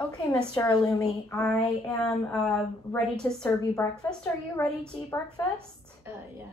Okay, Mr. Alumi, I am uh, ready to serve you breakfast. Are you ready to eat breakfast? Uh, yes.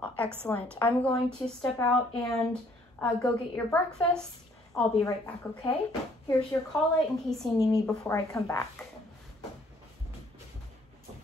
Uh, excellent. I'm going to step out and uh, go get your breakfast. I'll be right back, okay? Here's your call light in case you need me before I come back.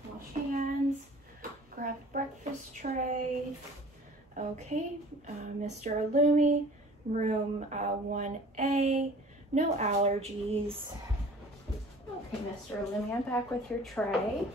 Wash hands, grab breakfast tray. Okay, uh, Mr. Alumi, room uh, 1A, no allergies. Okay, Mr. Alumi, I'm back with your tray.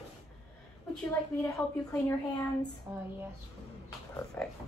Would you like me to help you clean your hands? Uh, yes, please. Perfect.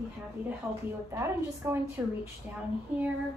Be happy to help you with that. I'm just going to reach down here,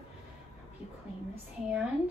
help you clean this hand.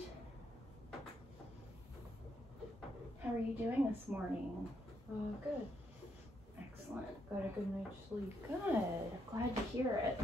How are you doing this morning? Uh, good. Excellent. Got a good night's sleep. Good. Glad to hear it.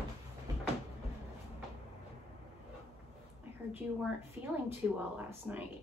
I heard you weren't feeling too well last night.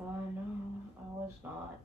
Uh, no, I was not.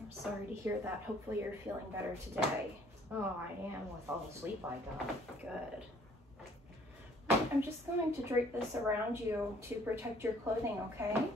I'm sorry to hear that. Hopefully you're feeling better today. Oh, I am with all the sleep I got. Good. I'm just going to drape this around you to protect your clothing, okay?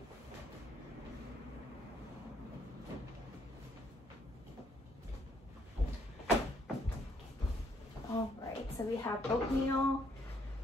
All right, so we have oatmeal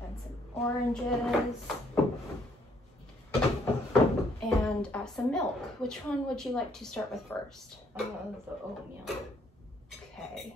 and some oranges and uh, some milk. Which one would you like to start with first? Uh, the oatmeal. Okay.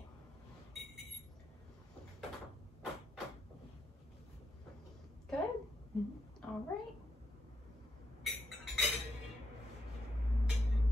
Good. Mhm. All right.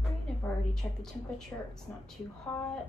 Great. I've already checked the temperature. It's not too hot.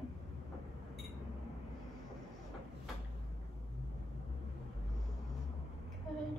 Good.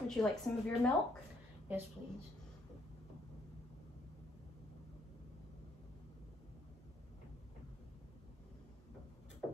Would you like some of your milk? Yes, please. Okay,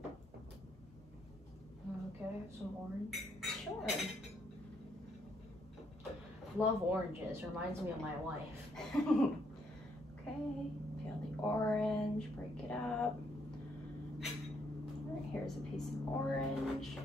I have some orange? Sure. Love oranges. Reminds me of my wife. Okay, peel the orange, break it up. Right, here's a piece of orange.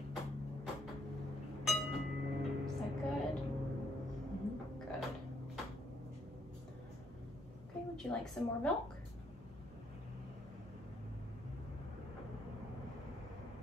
Would you like some more milk?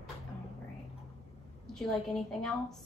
All right. Would you like anything else?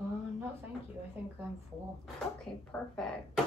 Uh, no, thank you. I think I'm full. Okay, perfect.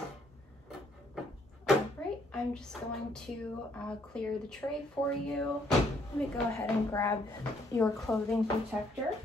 All right, I'm just going to uh, clear the tray for you. Let me go ahead and grab your clothing protector.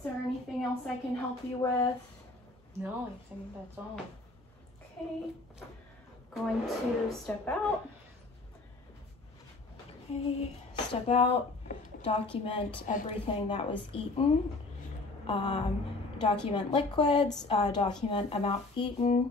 Is there anything else I can help you with? No, I think that's all. Okay, going to step out. Okay, step out, document everything that was eaten, um, document liquids, uh, document amount eaten,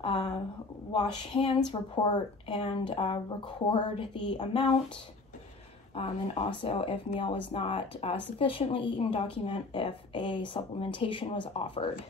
uh, wash hands, report, and uh, record the amount. Um, and also, if meal was not uh, sufficiently eaten, document if a supplementation was offered.